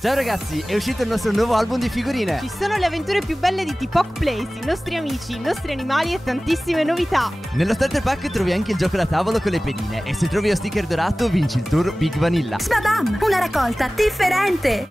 Ciao ragazzi, è uscito il nostro nuovo album di figurine. Ci sono le avventure più belle di Tipoc Place, i nostri amici, i nostri animali e tantissime novità. Nello starter pack trovi anche il gioco da tavolo con le pedine e se trovi lo sticker dorato vinci il tour Big Vanilla. Sbabam! Una raccolta differente!